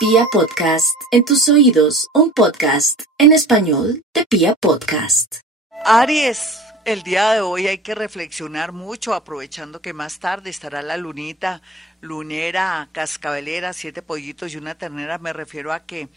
Pia Podcast, en tus oídos, un podcast en español de Pia Podcast. Aries, el día de hoy hay que reflexionar mucho, aprovechando que más tarde estará la lunita, lunera, cascabelera, siete pollitos y una ternera. Me refiero a que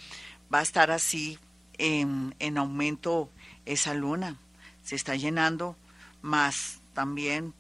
va a estar así en, en aumento esa luna. Se está llenando más también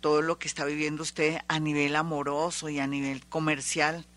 todo lo que está viviendo usted a nivel amoroso y a nivel comercial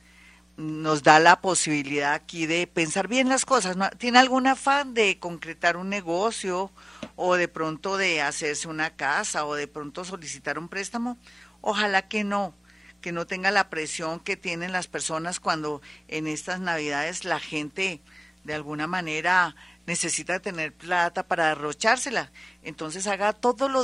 nos da la posibilidad aquí de pensar bien las cosas. ¿Tiene algún afán de concretar un negocio o de pronto de hacerse una casa o de pronto solicitar un préstamo? Ojalá que no, que no tenga la presión que tienen las personas cuando en estas navidades la gente de alguna manera necesita tener plata para derrochársela. Entonces haga todo lo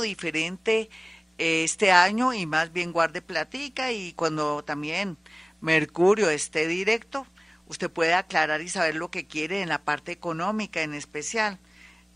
diferente eh, este año y más bien guarde platica y cuando también Mercurio esté directo, usted puede aclarar y saber lo que quiere en la parte económica en especial.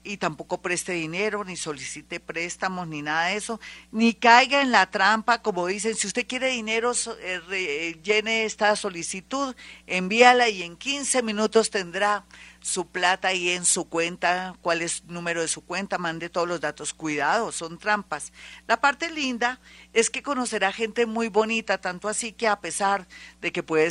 Y tampoco preste dinero, ni solicite préstamos, ni nada de eso, ni caiga en la trampa, como dicen, si usted quiere dinero, eh, eh, llene esta solicitud, envíala y en 15 minutos tendrá su plata ahí en su cuenta, cuál es el número de su cuenta, mande todos los datos. Cuidado, son trampas. La parte linda es que conocerá gente muy bonita, tanto así que a pesar de que puede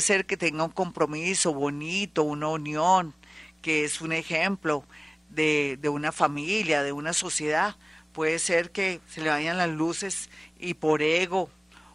ser que tenga un compromiso bonito, una unión, que es un ejemplo de, de una familia, de una sociedad, puede ser que se le vayan las luces y por ego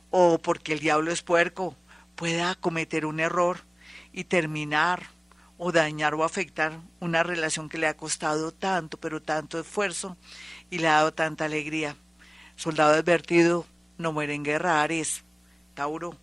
o porque el diablo es puerco pueda cometer un error y terminar o dañar o afectar una relación que le ha costado tanto, pero tanto esfuerzo y le ha dado tanta alegría. Soldado advertido, no muere en guerra, Ares, Tauro.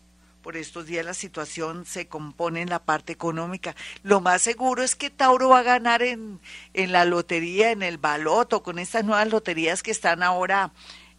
Por estos días la situación se compone en la parte económica. Lo más seguro es que Tauro va a ganar en, en la lotería, en el baloto, con estas nuevas loterías que están ahora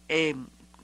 eh,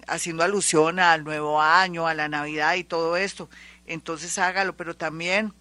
haciendo alusión al nuevo año, a la Navidad y todo esto. Entonces hágalo, pero también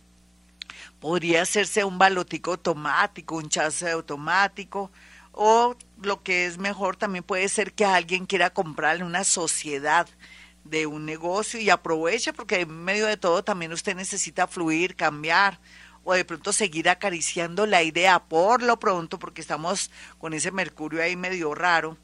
podría hacerse un balotico automático, un chance automático, o lo que es mejor también puede ser que alguien quiera comprarle una sociedad de un negocio y aproveche porque en medio de todo también usted necesita fluir, cambiar o de pronto seguir acariciando la idea por lo pronto porque estamos con ese mercurio ahí medio raro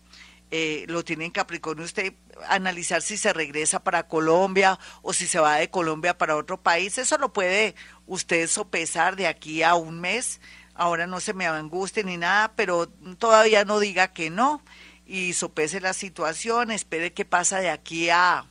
eh, lo tiene en Capricornio usted analizar si se regresa para Colombia o si se va de Colombia para otro país. Eso lo puede usted sopesar de aquí a un mes. Ahora no se me angustie ni nada, pero todavía no diga que no y sopese la situación, espere qué pasa de aquí a,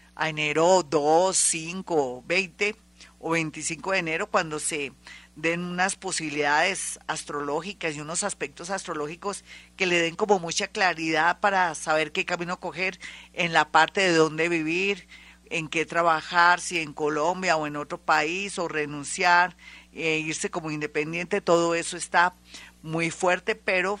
a enero 2, 5, 20 o 25 de enero cuando se den unas posibilidades astrológicas y unos aspectos astrológicos que le den como mucha claridad para saber qué camino coger en la parte de dónde vivir, en qué trabajar, si en Colombia o en otro país, o renunciar, e irse como independiente, todo eso está muy fuerte, pero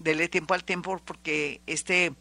dele tiempo al tiempo porque este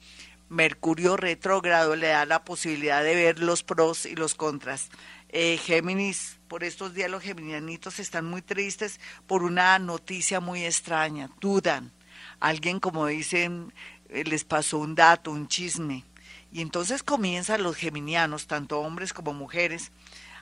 Mercurio retrógrado le da la posibilidad de ver los pros y los contras. Eh, Géminis, por estos días los geminianitos están muy tristes por una noticia muy extraña, dudan. Alguien, como dicen, eh, les pasó un dato, un chisme. Y entonces comienzan los geminianos, tanto hombres como mujeres,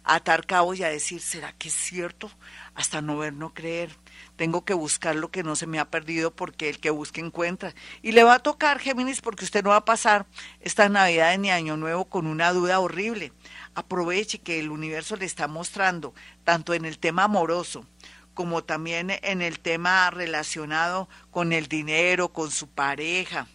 atar cabos y a decir, ¿será que es cierto? Hasta no ver, no creer. Tengo que buscar lo que no se me ha perdido porque el que busca encuentra. Y le va a tocar, Géminis, porque usted no va a pasar esta Navidad ni Año Nuevo con una duda horrible aproveche que el universo le está mostrando, tanto en el tema amoroso como también en el tema relacionado con el dinero, con su pareja,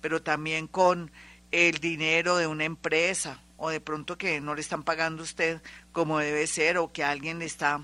pero también con el dinero de una empresa o de pronto que no le están pagando a usted como debe ser o que alguien le está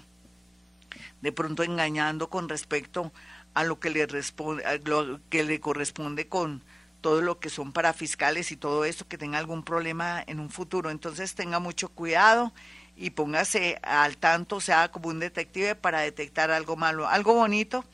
de pronto engañando con respecto a lo que le responde, a lo que le corresponde con todo lo que son para fiscales y todo esto, que tenga algún problema en un futuro. Entonces tenga mucho cuidado y póngase al tanto, sea como un detective para detectar algo malo. Algo bonito,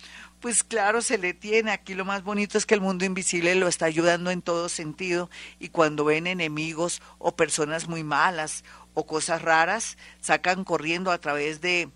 pues claro, se le tiene. Aquí lo más bonito es que el mundo invisible lo está ayudando en todo sentido y cuando ven enemigos o personas muy malas o cosas raras, sacan corriendo a través de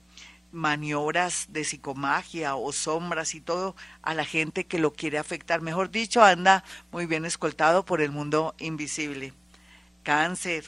maniobras de psicomagia o sombras y todo a la gente que lo quiere afectar. Mejor dicho, anda muy bien escoltado por el mundo invisible. Cáncer.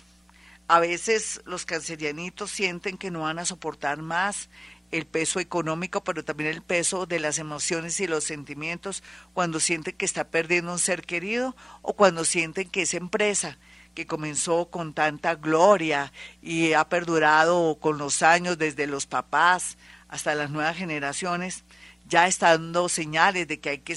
A veces los cancerianitos sienten que no van a soportar más el peso económico, pero también el peso de las emociones y los sentimientos cuando sienten que está perdiendo un ser querido o cuando sienten que esa empresa que comenzó con tanta gloria y ha perdurado con los años desde los papás hasta las nuevas generaciones, ya está dando señales de que hay que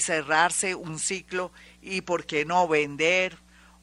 cerrarse un ciclo y por qué no vender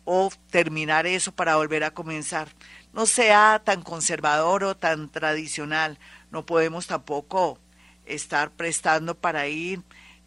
o terminar eso para volver a comenzar. No sea tan conservador o tan tradicional no podemos tampoco estar prestando para ir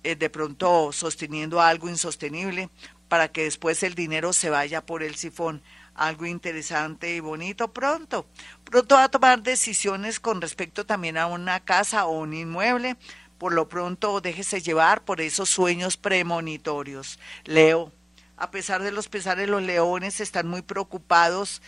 eh, de pronto sosteniendo algo insostenible para que después el dinero se vaya por el sifón. Algo interesante y bonito pronto. Pronto va a tomar decisiones con respecto también a una casa o un inmueble. Por lo pronto déjese llevar por esos sueños premonitorios. Leo, a pesar de los pesares, los leones están muy preocupados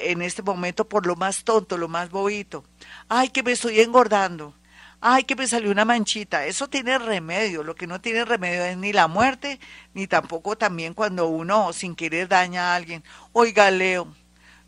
en este momento por lo más tonto, lo más bobito. Ay, que me estoy engordando. Ay, que me salió una manchita. Eso tiene remedio. Lo que no tiene remedio es ni la muerte, ni tampoco también cuando uno sin querer daña a alguien. Oiga, Leo,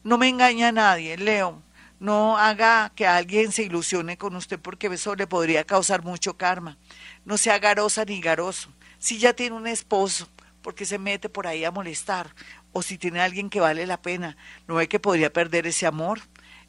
no me engaña a nadie, Leo. No haga que alguien se ilusione con usted porque eso le podría causar mucho karma. No sea garosa ni garoso. Si ya tiene un esposo, porque se mete por ahí a molestar o si tiene alguien que vale la pena, no ve que podría perder ese amor,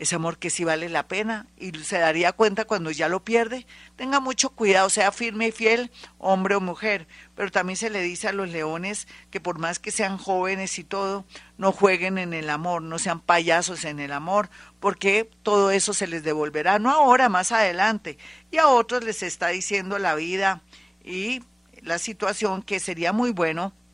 ese amor que sí vale la pena y se daría cuenta cuando ya lo pierde. Tenga mucho cuidado, sea firme y fiel, hombre o mujer, pero también se le dice a los leones que por más que sean jóvenes y todo, no jueguen en el amor, no sean payasos en el amor, porque todo eso se les devolverá, no ahora, más adelante. Y a otros les está diciendo la vida y la situación que sería muy bueno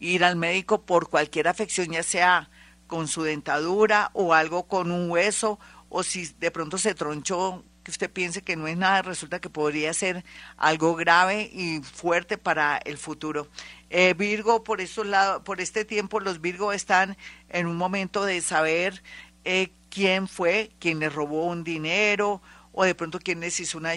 ir al médico por cualquier afección, ya sea con su dentadura o algo con un hueso, o si de pronto se tronchó, que usted piense que no es nada, resulta que podría ser algo grave y fuerte para el futuro. Eh, Virgo, por, eso lado, por este tiempo, los Virgo están en un momento de saber eh, quién fue, quién les robó un dinero, o de pronto quién les hizo una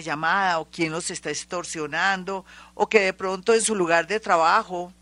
llamada, o quién los está extorsionando, o que de pronto en su lugar de trabajo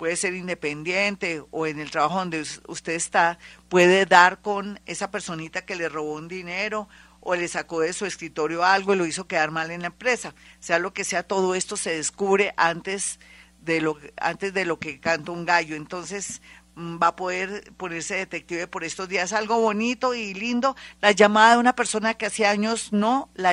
puede ser independiente o en el trabajo donde usted está, puede dar con esa personita que le robó un dinero o le sacó de su escritorio algo y lo hizo quedar mal en la empresa. Sea lo que sea, todo esto se descubre antes de lo, antes de lo que canta un gallo. Entonces mm, va a poder ponerse detective por estos días. Algo bonito y lindo, la llamada de una persona que hace años no la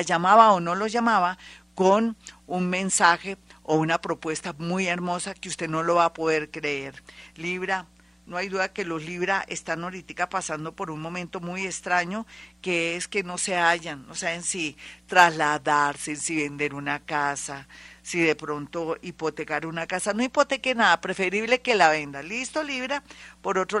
llamaba o no lo llamaba con un mensaje o una propuesta muy hermosa que usted no lo va a poder creer. Libra, no hay duda que los Libra están ahorita pasando por un momento muy extraño, que es que no se hallan, no saben si trasladarse, si vender una casa, si de pronto hipotecar una casa. No hipoteque nada, preferible que la venda. ¿Listo, Libra? Por otro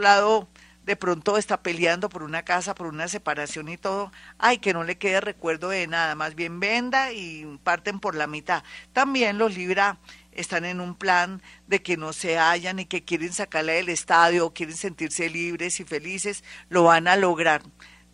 lado, de pronto está peleando por una casa, por una separación y todo, ay, que no le quede recuerdo de nada, más bien venda y parten por la mitad. También los Libra están en un plan de que no se hallan y que quieren sacarla del estadio quieren sentirse libres y felices, lo van a lograr.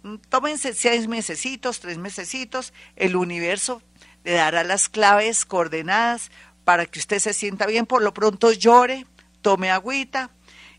Mm, tómense seis mesecitos, tres mesecitos, el universo le dará las claves coordenadas para que usted se sienta bien, por lo pronto llore, tome agüita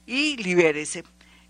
y libérese.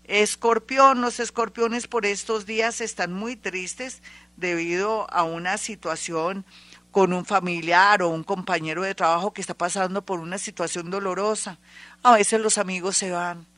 Escorpión, los escorpiones por estos días están muy tristes debido a una situación con un familiar o un compañero de trabajo que está pasando por una situación dolorosa. A veces los amigos se van,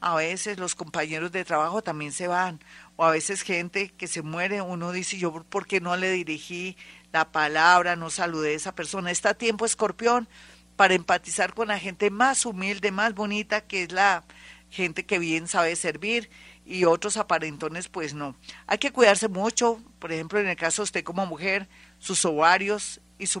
a veces los compañeros de trabajo también se van, o a veces gente que se muere, uno dice, yo por qué no le dirigí la palabra, no saludé a esa persona. Está tiempo, escorpión, para empatizar con la gente más humilde, más bonita, que es la gente que bien sabe servir y otros aparentones pues no. Hay que cuidarse mucho, por ejemplo, en el caso de usted como mujer, sus ovarios y su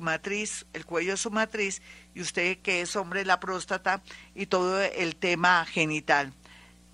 matriz, el cuello de su matriz, y usted que es hombre, la próstata y todo el tema genital.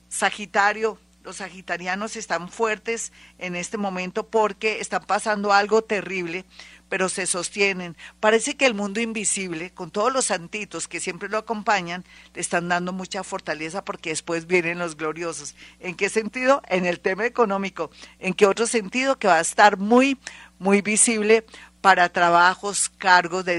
Sagitario, los sagitarianos están fuertes en este momento porque están pasando algo terrible pero se sostienen. Parece que el mundo invisible, con todos los santitos que siempre lo acompañan, le están dando mucha fortaleza porque después vienen los gloriosos. ¿En qué sentido? En el tema económico. ¿En qué otro sentido? Que va a estar muy, muy visible para trabajos, cargos de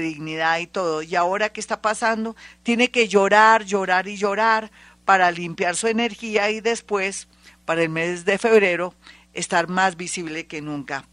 dignidad y todo. Y ahora, ¿qué está pasando? Tiene que llorar, llorar y llorar para limpiar su energía y después, para el mes de febrero, estar más visible que nunca.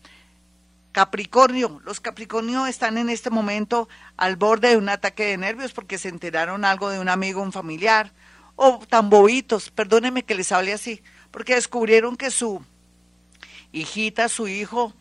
Capricornio, los Capricornio están en este momento al borde de un ataque de nervios porque se enteraron algo de un amigo, un familiar, o tan bobitos, perdónenme que les hable así, porque descubrieron que su hijita, su hijo,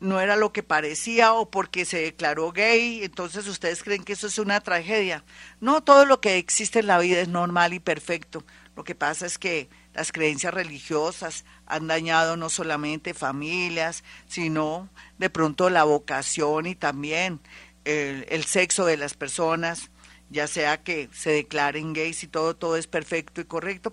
no era lo que parecía o porque se declaró gay, entonces ustedes creen que eso es una tragedia. No, todo lo que existe en la vida es normal y perfecto. Lo que pasa es que las creencias religiosas han dañado no solamente familias, sino de pronto la vocación y también el, sexo de las personas, ya sea que se declaren gays y todo, todo es perfecto y correcto.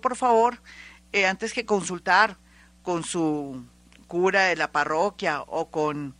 Por favor, eh, antes que consultar con su cura de la parroquia o con,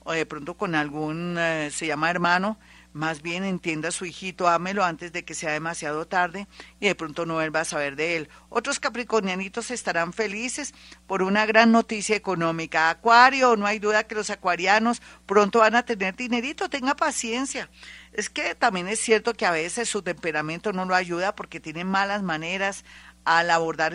o de pronto con algún, eh, se llama hermano, más bien entienda a su hijito, ámelo antes de que sea demasiado tarde y de pronto no vuelva a saber de él. Otros capricornianitos estarán felices por una gran noticia económica. Acuario, no hay duda que los acuarianos pronto van a tener dinerito, tenga paciencia. Es que también es cierto que a veces su temperamento no lo ayuda porque tiene malas maneras, al abordar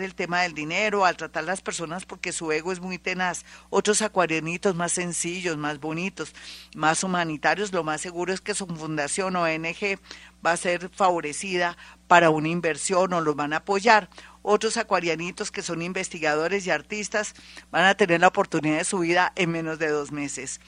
el tema del dinero, al tratar las personas porque su ego es muy tenaz. Otros acuarianitos más sencillos, más bonitos, más humanitarios, lo más seguro es que su fundación ONG va a ser favorecida para una inversión o los van a apoyar. Otros acuarianitos que son investigadores y artistas van a tener la oportunidad de su vida en menos de dos meses.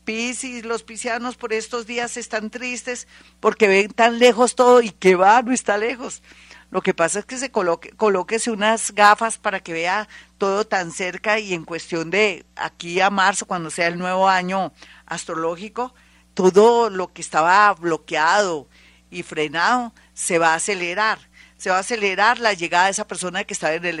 Piscis, los piscianos por estos días están tristes porque ven tan lejos todo y que va, no está lejos. Lo que pasa es que se coloque, colóquese unas gafas para que vea todo tan cerca y en cuestión de aquí a marzo, cuando sea el nuevo año astrológico, todo lo que estaba bloqueado y frenado se va a acelerar. Se va a acelerar la llegada de esa persona que está en el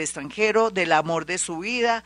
extranjero, del amor de su vida,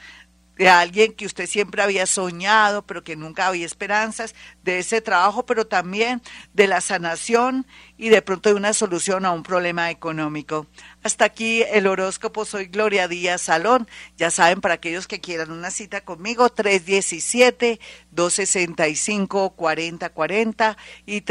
de alguien que usted siempre había soñado, pero que nunca había esperanzas, de ese trabajo, pero también de la sanación y de pronto de una solución a un problema económico. Hasta aquí el horóscopo. Soy Gloria Díaz Salón. Ya saben, para aquellos que quieran una cita conmigo, 317-265-4040 y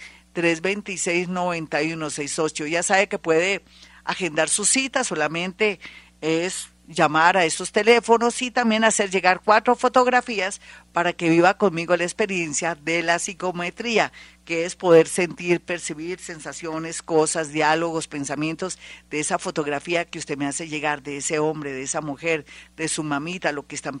313-326-9168. Ya sabe que puede agendar su cita, solamente es llamar a esos teléfonos y también hacer llegar cuatro fotografías para que viva conmigo la experiencia de la psicometría, que es poder sentir, percibir sensaciones, cosas, diálogos, pensamientos de esa fotografía que usted me hace llegar, de ese hombre, de esa mujer, de su mamita, lo que están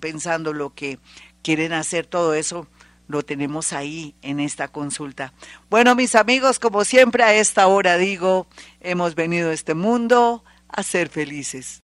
pensando, lo que quieren hacer, todo eso lo tenemos ahí en esta consulta. Bueno, mis amigos, como siempre a esta hora digo, hemos venido a este mundo a ser felices.